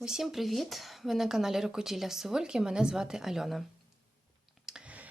Усім привіт! Ви на каналі Рукоділля Совольки. Мене звати Альона.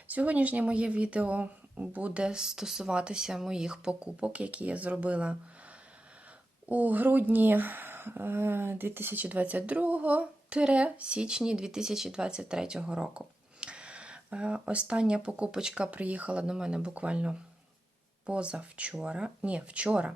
Сьогоднішнє моє відео буде стосуватися моїх покупок, які я зробила у грудні 2022-січні 2023 року. Е, Остання покупочка приїхала до мене буквально позавчора. Ні, вчора.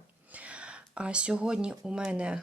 А сьогодні у мене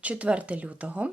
4 лютого.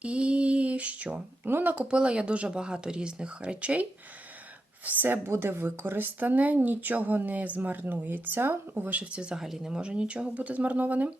І що? Ну, накупила я дуже багато різних речей. Все буде використане, нічого не змарнується. У вишивці взагалі не може нічого бути змарнованим.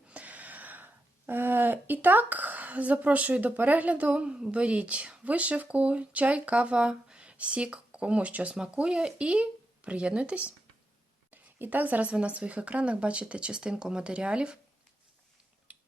Е, і так, запрошую до перегляду. Беріть вишивку, чай, кава, сік, кому що смакує, і приєднуйтесь. І так, зараз ви на своїх екранах бачите частинку матеріалів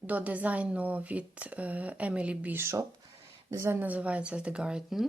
до дизайну від Емілі Бішоп. Дизайн називається The Garden.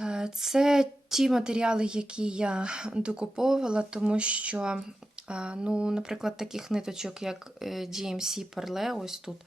Е, Це ті матеріали, які я докуповувала, тому що, е, ну, наприклад, таких ниточок, як е, DMC Perle, ось тут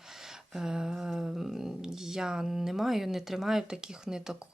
я не маю, не тримаю таких ниток.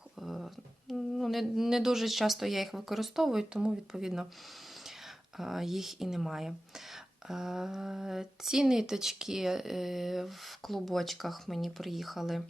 Ну, Не, не дуже часто я їх використовую, тому, відповідно, їх і немає. Ці ниточки в клубочках мені приїхали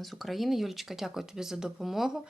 з України. Юлічка, дякую тобі за допомогу.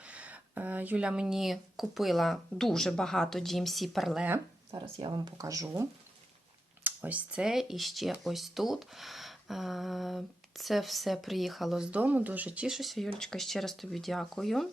Юля мені купила дуже багато DMC Perle. Зараз я вам покажу. Ось це і ще ось тут. Це все приїхало з дому. Дуже тішуся. Юлічка, ще раз тобі дякую.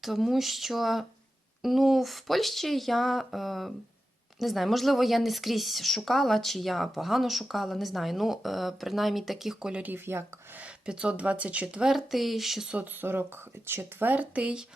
Тому що ну, в Польщі я. Не знаю, можливо, я не скрізь шукала, чи я погано шукала, не знаю. Ну, принаймні таких кольорів, як 524, 644,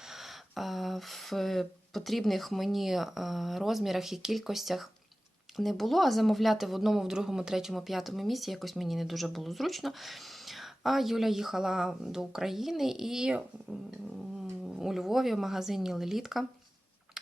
в потрібних мені розмірах і кількостях не було, а замовляти в одному, в другому, третьому, п'ятому місці якось мені не дуже було зручно. А Юля їхала до України і у Львові в магазині Лелітка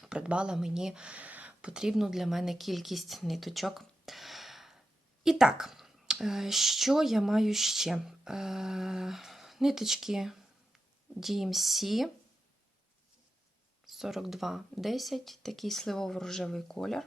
придбала мені потрібну для мене кількість ниточок. І так, що я маю ще? Ниточки DMC 4210, такий сливово-рожевий колір.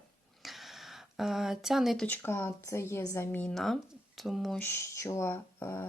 Ця ниточка це є заміна, тому що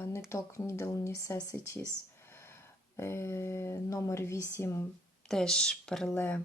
ниток Needle Necessities номер 8 теж перле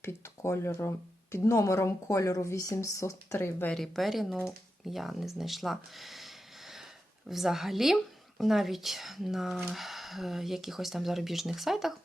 під кольором під номером кольору 803 Berry Berry, ну, я не знайшла взагалі, навіть на якихось там зарубіжних сайтах.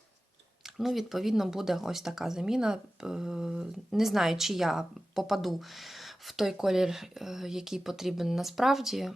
Ну, відповідно, буде ось така заміна. Не знаю, чи я попаду в той колір, який потрібен насправді,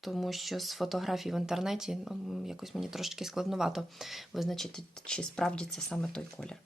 тому що з фотографій в інтернеті ну, якось мені трошки складновато визначити, чи справді це саме той колір.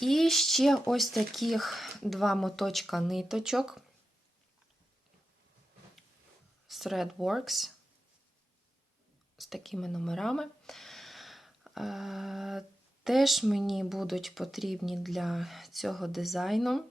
І ще ось таких два моточка ниточок Threadworks з такими номерами. Теж мені будуть потрібні для цього дизайну.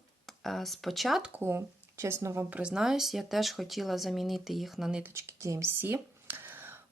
Спочатку, чесно вам признаюсь, я теж хотіла замінити їх на ниточки DMC.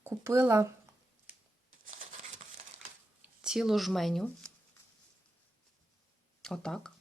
Купила цілу жменю. Отак.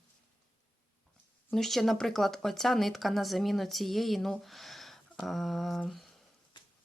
Ну, ще, наприклад, оця нитка на заміну цієї, ну, а,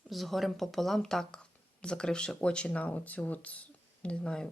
з горем пополам, так, закривши очі на оцю, от, не знаю,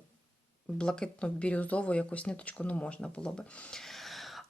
блакитно-бірюзову якусь ниточку, ну, можна було би.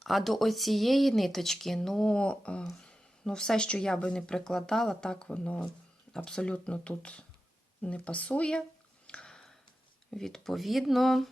А до оцієї ниточки, ну, ну, все, що я би не прикладала, так, воно абсолютно тут не пасує. Відповідно.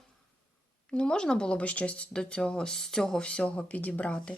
Ну, можна було б щось до цього, з цього всього підібрати.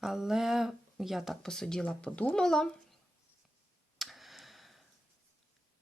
Але я так посиділа, подумала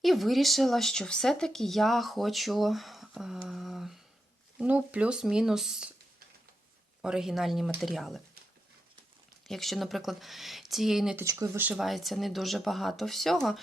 і вирішила, що все-таки я хочу, ну, плюс-мінус оригінальні матеріали. Якщо, наприклад, цією ниточкою вишивається не дуже багато всього,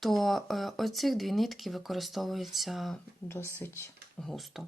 то оцих дві нитки використовуються досить густо.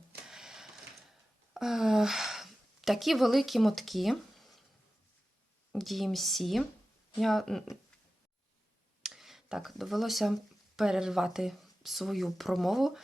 Такі великі мотки DMC. Я Так, довелося перервати свою промову,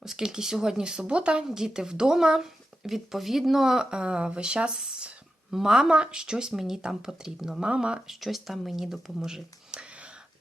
оскільки сьогодні субота, діти вдома, відповідно, е, весь час мама, щось мені там потрібно. Мама, щось там мені допоможе.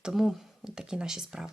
Тому такі наші справи.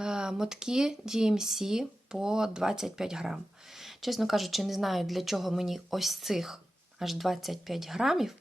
Е, Мотки DMC по 25 грам. Чесно кажучи, не знаю, для чого мені ось цих аж 25 грамів.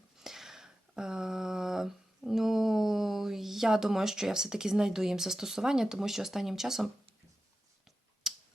Е, Ну, я думаю, що я все-таки знайду їм застосування, тому що останнім часом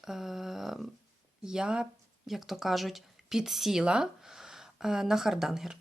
е, я, як то кажуть, підсіла е, на хардангер.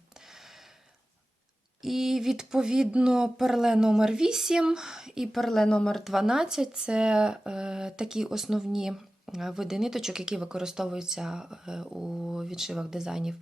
І, відповідно, перле номер 8 і перле номер 12 це е, такі основні види ниточок, які використовуються е, у відшивах дизайнів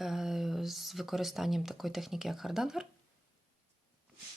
е, з використанням такої техніки, як хардангер.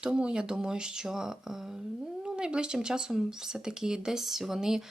Тому я думаю, що е, ну, найближчим часом все-таки десь вони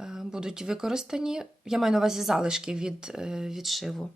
е, будуть використані. Я маю на увазі залишки від е, відшиву,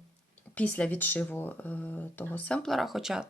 після відшиву е, того семплера, хоча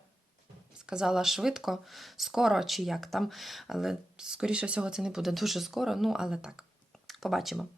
сказала швидко, скоро чи як там. Але, скоріше всього, це не буде дуже скоро, ну, але так, побачимо.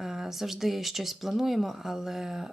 Е, Завжди щось плануємо, але е,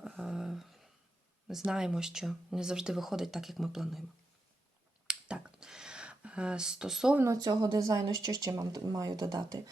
знаємо, що не завжди виходить так, як ми плануємо. Так. Е, Стосовно цього дизайну, що ще маю додати?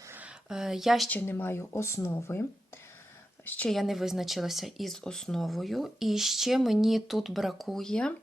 Я ще не маю основи. Ще я не визначилася із основою. І ще мені тут бракує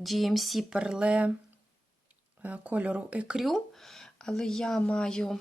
DMC перле кольору екрю, але я маю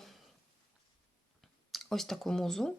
ось таку музу.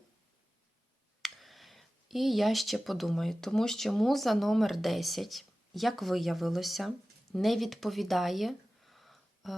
І я ще подумаю, тому що муза номер 10, як виявилося, не відповідає е,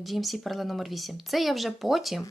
DMC Perle номер 8. Це я вже потім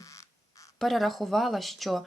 перерахувала, що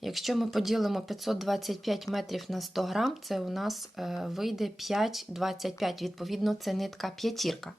якщо ми поділимо 525 метрів на 100 грам, це у нас е, вийде 5,25. Відповідно, це нитка п'ятірка.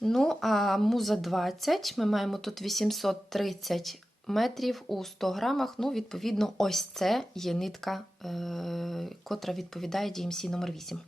Ну, а муза 20, ми маємо тут 830 метрів у 100 грамах. Ну, відповідно, ось це є нитка, е, котра відповідає DMC номер 8.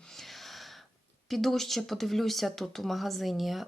Піду ще подивлюся тут у магазині, е,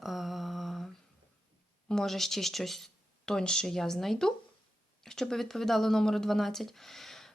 може ще щось тоньше я знайду, щоб відповідало номеру 12.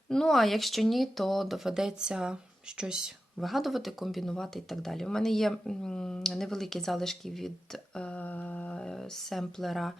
Ну, а якщо ні, то доведеться щось вигадувати, комбінувати і так далі. У мене є невеликі залишки від е, семплера,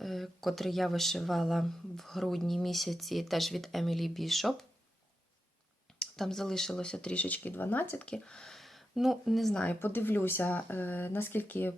е, котрий я вишивала в грудні місяці, теж від Emily Bishop. Там залишилося трішечки 12. Ну, не знаю, подивлюся, е, наскільки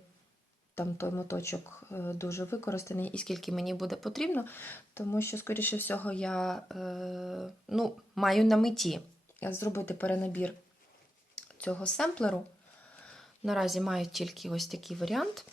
там той моточок е, дуже використаний і скільки мені буде потрібно, тому що, скоріше всього, я е, ну, маю на меті зробити перенабір цього семплеру. Наразі маю тільки ось такий варіант.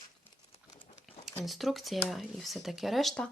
Інструкція і все таке решта.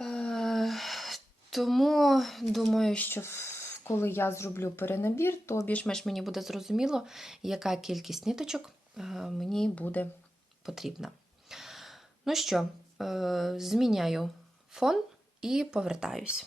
Е, тому думаю, що коли я зроблю перенабір, то більш-менш мені буде зрозуміло, яка кількість ниточок е, мені буде потрібна. Ну що, е, зміняю фон і повертаюсь.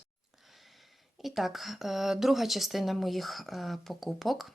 І так, е, друга частина моїх е, покупок.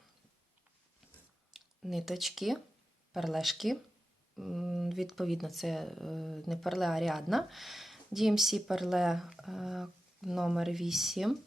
Ниточки, перлешки. Відповідно, це е, не перле Аріадна. DMC перле номер 8,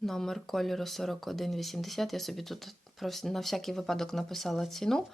номер кольору 4180. Я собі тут на всякий випадок написала ціну,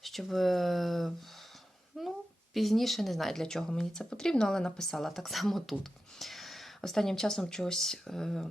щоб ну, пізніше не знаю, для чого мені це потрібно, але написала так само тут. Останнім часом чогось е,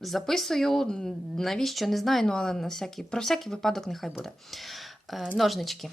записую, навіщо не знаю, ну, але на всякий, про всякий випадок нехай буде. Е, ножнички.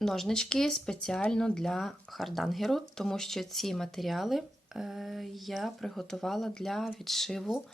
Ножнички спеціально для хардангеру, тому що ці матеріали е, я приготувала для відшиву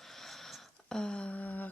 е,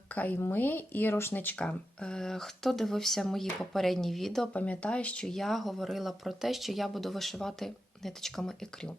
кайми і рушничка. Е, хто дивився мої попередні відео, пам'ятає, що я говорила про те, що я буду вишивати ниточками екрю.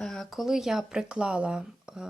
Е, Коли я приклала е,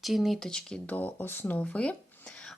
ті ниточки до основи,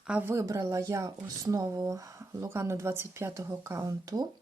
а вибрала я основу Лугану 25-го каунту,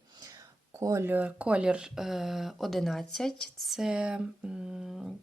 колір, колір е, 11, це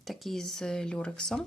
такий з люрексом.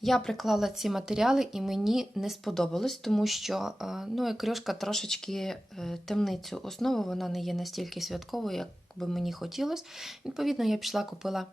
Я приклала ці матеріали і мені не сподобалось, тому що ну, ікрюшка трошечки е, темнить цю основу, вона не є настільки святковою, як би мені хотілося. Відповідно, я пішла купила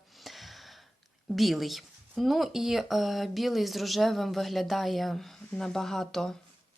білий. Ну і е, білий з рожевим виглядає набагато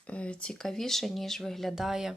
е, цікавіше, ніж виглядає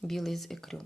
білий з ікрю.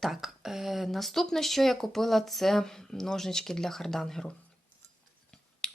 Так, е, наступне, що я купила, це ножнички для хардангеру.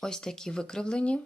Ось такі викривлені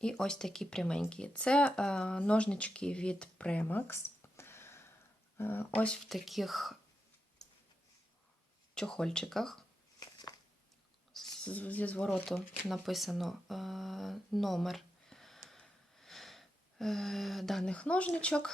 і ось такі пряменькі. Це е, ножнички від Premax. Е, ось в таких чохольчиках. Зі звороту написано е, номер е, даних ножничок.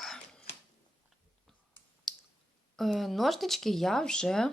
Е, Ножнички я вже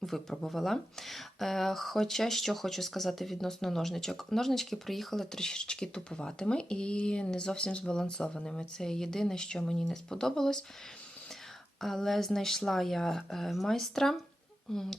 випробувала. Е, Хоча що хочу сказати відносно ножничок. Ножнички приїхали трішечки тупуватими і не зовсім збалансованими. Це єдине, що мені не сподобалось. Але знайшла я е, майстра,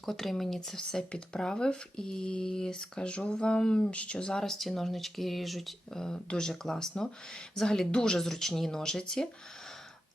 котрий мені це все підправив, і скажу вам, що зараз ці ножнички ріжуть е, дуже класно. Взагалі дуже зручні ножиці.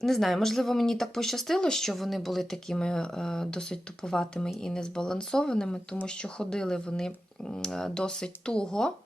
Не знаю, можливо, мені так пощастило, що вони були такими е, досить туповатими і незбалансованими, тому що ходили вони досить туго.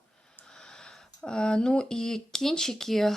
Ну і кінчики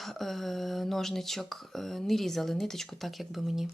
ножничок не різали ниточку так, як би мені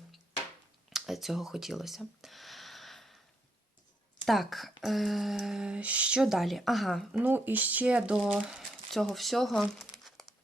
цього хотілося. Так, е, що далі? Ага, ну і ще до цього всього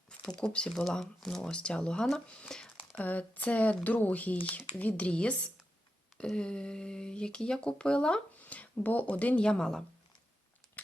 в покупці була ну, ось ця лугана. Е, Це другий відріз, е, який я купила, бо один я мала.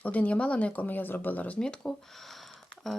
Один я мала, на якому я зробила розмітку е,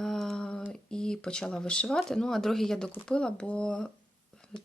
і почала вишивати. Ну, а другий я докупила, бо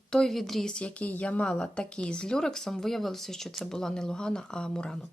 той відріз, який я мала, такий з люрексом, виявилося, що це була не Лугана, а Мурано.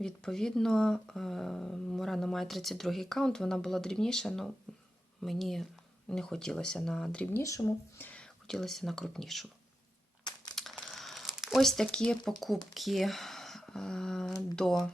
Відповідно, е, Мурано має 32-й каунт, вона була дрібніша, але мені не хотілося на дрібнішому, хотілося на крупнішому. Ось такі покупки е, до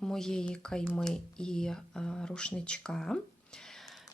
моєї кайми і е, рушничка.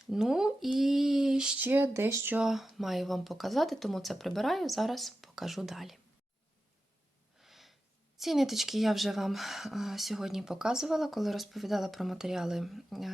Ну, і ще дещо маю вам показати, тому це прибираю, зараз покажу далі. Ці ниточки я вже вам сьогодні показувала, коли розповідала про матеріали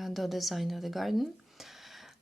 до дизайну The Garden.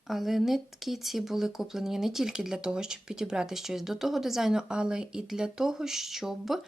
Але нитки ці були куплені не тільки для того, щоб підібрати щось до того дизайну, але і для того, щоб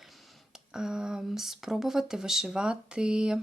е, спробувати вишивати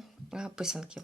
писанки.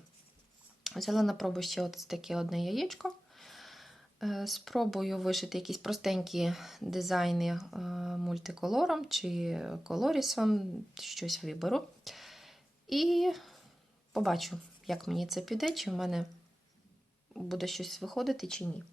Взяла на пробу ще от таке одне яєчко. Е, Спробую вишити якісь простенькі дизайни е, мультиколором чи колорісом, щось виберу. І побачу, як мені це піде, чи в мене буде щось виходити, чи ні.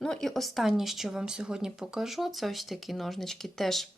Ну і останнє, що вам сьогодні покажу, це ось такі ножнички теж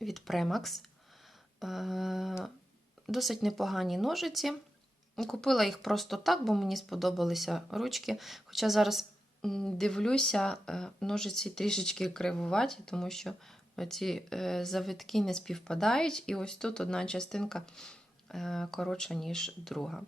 від Premax. Е, Досить непогані ножиці. Купила їх просто так, бо мені сподобалися ручки. Хоча зараз дивлюся, е, ножиці трішечки кривуваті, тому що ці завитки не співпадають. І ось тут одна частинка е, коротша, ніж друга.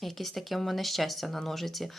Якесь таке в мене щастя на ножиці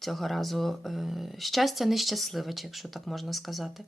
цього разу. Е, Щастя нещасливе, якщо так можна сказати.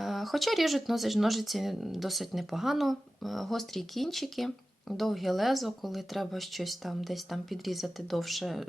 Е, Хоча ріжуть ножиці- досить непогано, Е, гострі кінчики, довге лезо, коли треба щось там десь там підрізати довше, е,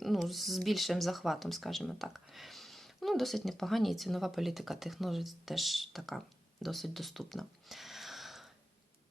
ну, з більшим захватом, скажімо так. Ну, Досить непогані, і цінова політика тих ножиць теж така досить доступна.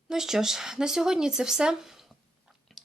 Ну що ж, на сьогодні це все.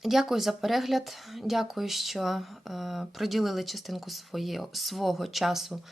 Дякую за перегляд. Дякую, що е, приділили частинку своє, свого часу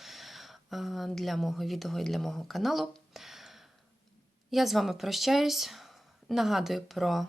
е, для мого відео і для мого каналу. Я з вами прощаюсь. Нагадую про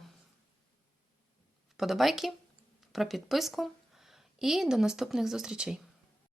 вподобайки, про підписку і до наступних зустрічей.